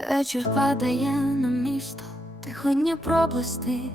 Вечір падає на місто, тихо Дніпро блистить,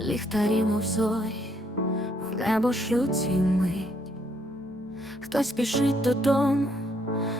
ліхтарі, мов зорі, в небо шлють мить. Хтось спішить додому,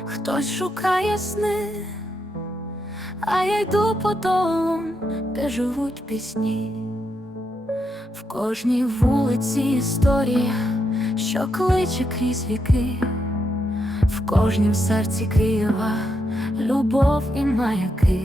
хтось шукає сни, а я йду по дому, де живуть пісні. В кожній вулиці історія, що кличе крізь віки, в кожнім серці Києва любов і маяки.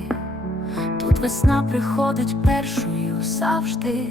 Тут весна приходить першою завжди.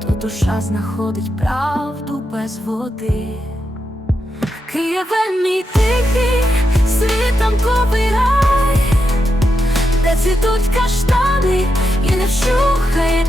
Тут душа знаходить правду без води. Києве мій тихий, світанковий рай, де цвітуть каштани і не вщухає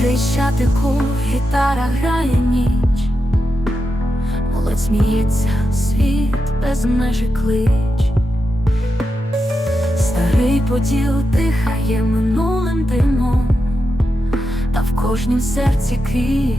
Хрещатику гітара грає ніч, молодь сміється, світ без межі клич. Старий поділ дихає минулим димом, та в кожнім серці Київ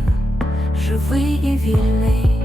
живий і вільний.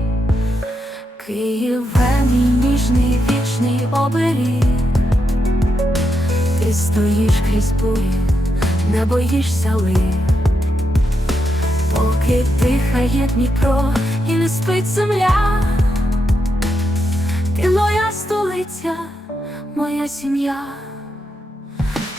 Києве мій ніжний вічний оберіг. Ти стоїш крізь бої, не боїшся лих. Поки дихає Дніпро і не спить земля, ти моя столиця, моя сім'я,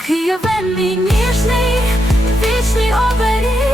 Києве мій ніжний, вічний оберіг,